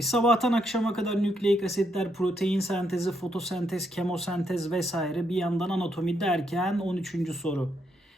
Tabi sabahtan akşama kadar nükleik asitler, protein sentezi, fotosentez, kemosentez vesaire bir yandan anatomi derken 13. soru.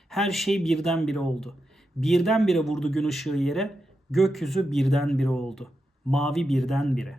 Her şey birdenbire oldu. Birdenbire vurdu gün ışığı yere, gökyüzü birdenbire oldu. Mavi birdenbire.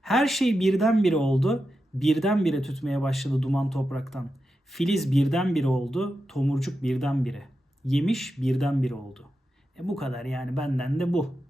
Her şey birdenbire oldu, birdenbire tütmeye başladı duman topraktan. Filiz birdenbire oldu, tomurcuk birdenbire. Yemiş birdenbire oldu. E bu kadar yani benden de bu.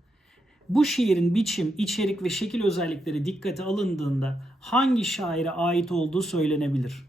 Bu şiirin biçim, içerik ve şekil özellikleri dikkate alındığında hangi şaire ait olduğu söylenebilir?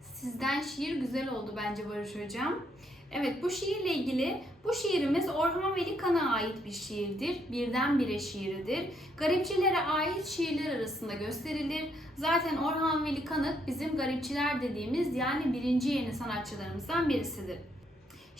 Sizden şiir güzel oldu bence Barış Hocam. Evet bu şiirle ilgili bu şiirimiz Orhan Veli Kan'a ait bir şiirdir. Birdenbire şiiridir. Garipçilere ait şiirler arasında gösterilir. Zaten Orhan Veli Kanık bizim garipçiler dediğimiz yani birinci yeni sanatçılarımızdan birisidir.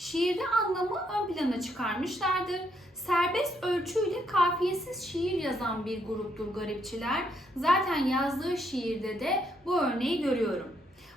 Şiirde anlamı ön plana çıkarmışlardır. Serbest ölçüyle kafiyesiz şiir yazan bir gruptur garipçiler. Zaten yazdığı şiirde de bu örneği görüyorum.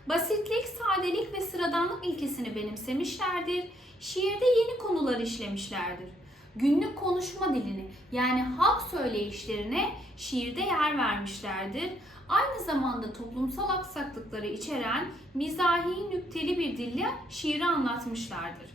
Basitlik, sadelik ve sıradanlık ilkesini benimsemişlerdir. Şiirde yeni konular işlemişlerdir. Günlük konuşma dilini yani halk söyleyişlerine şiirde yer vermişlerdir. Aynı zamanda toplumsal aksaklıkları içeren mizahi nükteli bir dille şiiri anlatmışlardır.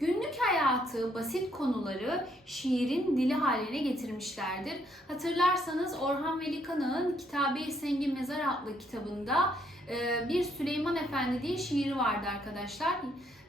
Günlük hayatı, basit konuları şiirin dili haline getirmişlerdir. Hatırlarsanız Orhan Veli Kanık'ın Kitabe-i Sengi Mezar adlı kitabında e, bir Süleyman Efendi diye şiiri vardı arkadaşlar.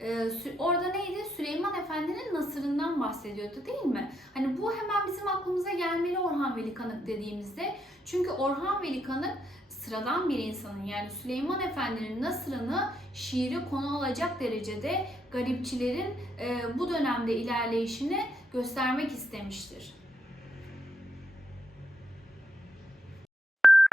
E, Orada neydi? Süleyman Efendi'nin nasırından bahsediyordu değil mi? Hani bu hemen bizim aklımıza gelmeli Orhan Veli Kanık dediğimizde. Çünkü Orhan Veli Kanık sıradan bir insanın yani Süleyman Efendi'nin nasırını şiire konu alacak derecede garipçilerin e, bu dönemde ilerleyişini göstermek istemiştir.